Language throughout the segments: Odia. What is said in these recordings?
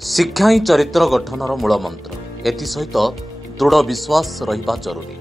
ଶିକ୍ଷା ହିଁ ଚରିତ୍ର ଗଠନର ମୂଳ ମନ୍ତ୍ର। ଏଥିସହିତ ଦୃଢ଼ ବିଶ୍ୱାସ ରହିବା ଜରୁରୀ।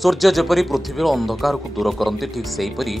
ସୂର୍ଯ୍ୟ ଯେପରି ପୃଥିବୀର ଅନ୍ଧକାରକୁ ଦୂର କରନ୍ତି ଠିକ୍ ସେହିପରି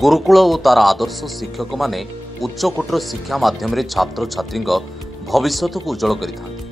ଗୁରୁକୁଳ ଓ ତାର ଆଦର୍ଶ ଶିକ୍ଷକମାନେ ଉଚ୍ଚକୋଟୀର ଶିକ୍ଷା ମାଧ୍ୟମରେ ଛାତ୍ରଛାତ୍ରୀଙ୍କ ଭବିଷ୍ୟତକୁ ଉଜ୍ଜଳ କରିଥାନ୍ତି।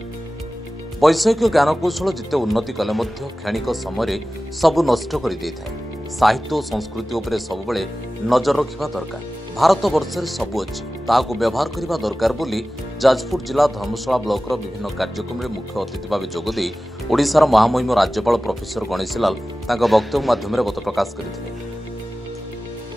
ବୈଷୟିକ ଜ୍ଞାନକୌଶଳ ଯେତେ ଉନ୍ନତି କଲେ ମଧ୍ୟ କ୍ଷଣିକ ସମୟରେ ସବୁ ନଷ୍ଟ କରିଦେଇଥାଏ। ସାହିତ୍ୟ ଓ ସଂସ୍କୃତି ଉପରେ ସବୁବେଳେ ନଜର ରଖିବା ଦରକାର। ଭାରତ ବର୍ଷରେ ସବୁ ଅଛି। ତାହାକୁ ବ୍ୟବହାର କରିବା ଦରକାର ବୋଲି ଯାଜପୁର ଜିଲ୍ଲା ଧର୍ମଶାଳା ବ୍ଲକର ବିଭିନ୍ନ କାର୍ଯ୍ୟକ୍ରମରେ ମୁଖ୍ୟ ଅତିଥି ଭାବେ ଯୋଗଦେଇ ଓଡ଼ିଶାର ମହାମହିମ ରାଜ୍ୟପାଳ ପ୍ରଫେସର ଗଣେଶୀଲାଲ ତାଙ୍କ ବକ୍ତବ୍ୟ ମାଧ୍ୟମରେ ମତ ପ୍ରକାଶ କରିଥିଲେ।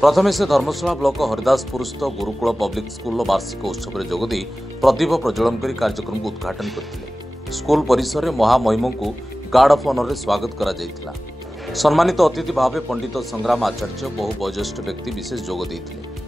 ପ୍ରଥମେ ସେ ଧର୍ମଶାଳା ବ୍ଲକ ହରିଦାସପୁରସ୍ଥ ଗୁରୁକୁଳ ପବ୍ଲିକ ସ୍କୁଲର ବାର୍ଷିକ ଉତ୍ସବରେ ଯୋଗଦେଇ ପ୍ରଦୀପ ପ୍ରଜ୍ୱଳନ କରି କାର୍ଯ୍ୟକ୍ରମକୁ ଉଦ୍ଘାଟନ କରିଥିଲେ। ସ୍କୁଲ ପରିସରରେ ମହାମହିମଙ୍କୁ ଗାର୍ଡ ଅଫ୍ ଅନରରେ ସ୍ୱାଗତ କରାଯାଇଥିଲା। সম্মানিত অতিথি ভাবে পণ্ডিত সংগ্রাম আচার্য বহু বয়োজ্যেষ্ঠ ব্যক্তি বিশেষ যোগ দিয়ে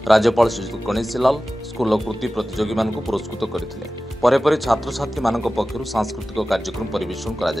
রাজ্যপাল শ্রীযুক্ত গণেশীলাল স্কুল কৃতি প্রতিযোগী মানুষ পুরস্কৃত করে পরে পরে ছাত্রছাত্রী মানক পক্ষ সাংস্কৃতিক কার্যক্রম পরিবেশন করা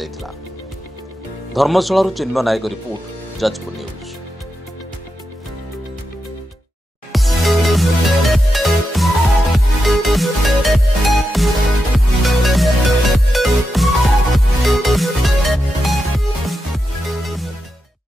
ধর্মশালার চিন্ময় নায়ক রিপোর্ট যাজপুর নিউজ